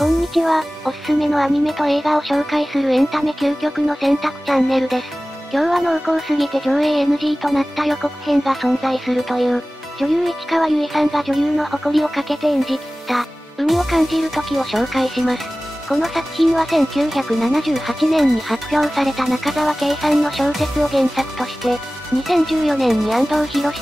こんにちは、おすすめのアニメと映画を紹介するエンタメ究極の選択チャンネルです。今日は濃厚すぎて上映 NG となった予告編が存在するという、女優市川由衣さんが女優の誇りをかけて演じ切った、海を感じる時を紹介します。この作品は1978年に発表された中沢圭さんの小説を原作として、2014年に安藤博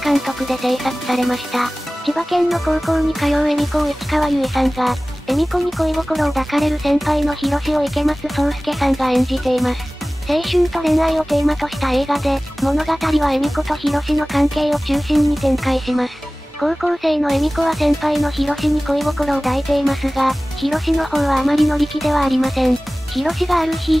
監督で制作されました。千葉県の高校に通う恵美子を市川由衣さんが、恵美子に恋心を抱かれる先輩の広志を池松壮介さんが演じています。青春と恋愛をテーマとした映画で、物語は恵美子と広志の関係を中心に展開します。高校生の恵美子は先輩の広志に恋心を抱いていますが、広志の方はあまり乗り気ではありません。広志がある日、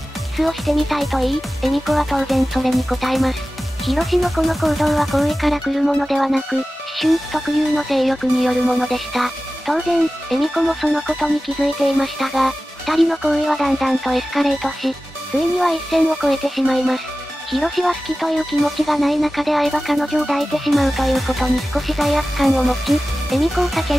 キスをしてみたいと言い、恵美子は当然それに応えます。広志のこの行動は好意から来るものではなく、思春期特有の性欲によるものでした。当然、エミコもそのことに気づいていましたが、二人の行為はだんだんとエスカレートし、ついには一線を越えてしまいます。ヒロシは好きという気持ちがない中で会えば彼女を抱いてしまうということに少し罪悪感を持ち、エミコを避け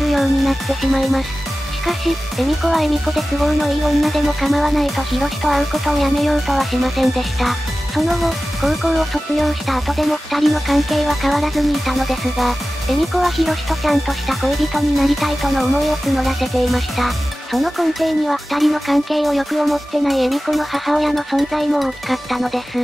るようになってしまいます。しかし、エミコはエミコで都合のいい女でも構わないとヒロシと会うことをやめようとはしませんでした。その後、高校を卒業した後でも二人の関係は変わらずにいたのですが、恵美子はヒロシとちゃんとした恋人になりたいとの思いを募らせていました。その根底には二人の関係をよく思ってない恵美子の母親の存在も大きかったのです。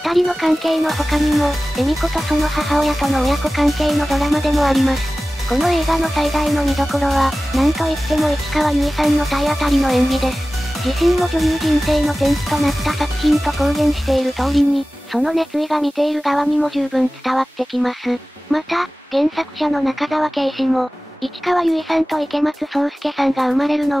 二人の関係の他にも、恵美子とその母親との親子関係のドラマでもあります。この映画の最大の見どころは、なんといっても市川由衣さんの体当たりの演技です。自身も女優人生の転機となった作品と公言している通りに、その熱意が見ている側にも十分伝わってきます。また、原作者の中沢圭司も、市川由衣さんと池松壮介さんが生まれるの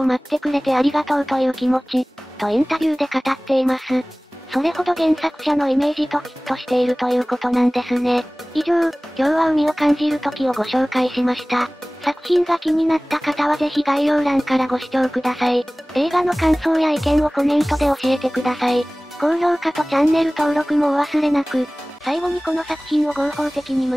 を待ってくれてありがとうという気持ち、とインタビューで語っています。それほど原作者のイメージとフィットしているということなんですね。以上、今日は海を感じる時をご紹介しました。作品が気になった方はぜひ概要欄からご視聴ください。映画の感想や意見をコメントで教えてください。高評価とチャンネル登録もお忘れなく。最後にこの作品を合法的に無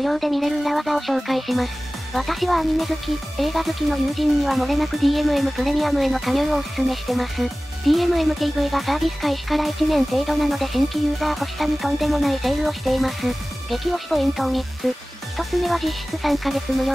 料で見れる裏技を紹介します。私はアニメ好き、映画好きの友人には漏れなく DMM プレミアムへの加入をお勧めしてます。DMMTV がサービス開始から1年程度なので新規ユーザー欲しさにとんでもないセールをしています。激推しポイントを3つ。1つ目は実質3ヶ月無料。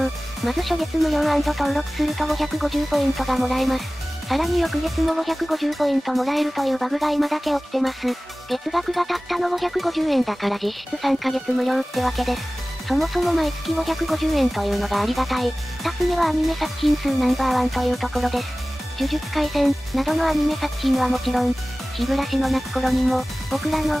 まず初月無料登録すると550ポイントがもらえます。さらに翌月も550ポイントもらえるというバグが今だけ起きてます。月額がたったの550円だから実質3ヶ月無料ってわけです。そもそも毎月550円というのがありがたい。2つ目はアニメ作品数ナンバーワンというところです。呪術廻戦、などのアニメ作品はもちろん、日暮らしの泣く頃にも、僕らの、も、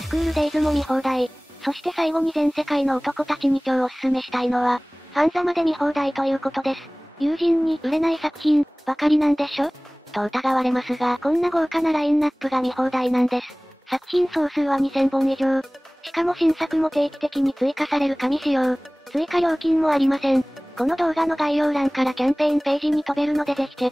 スクールデイズも見放題。そして最後に全世界の男たちに超おすすめしたいのは、ファンザまで見放題ということです。友人に売れない作品、ばかりなんでしょ？と疑われますが、こんな豪華なラインナップが見放題なんです。作品総数は2000本以上。しかも新作も定期的に追加される紙仕様。追加料金もありません。この動画の概要欄からキャンペーンページに飛べるのでぜひチェッ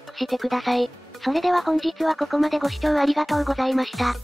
クしてください。それでは本日はここまでご視聴ありがとうございました。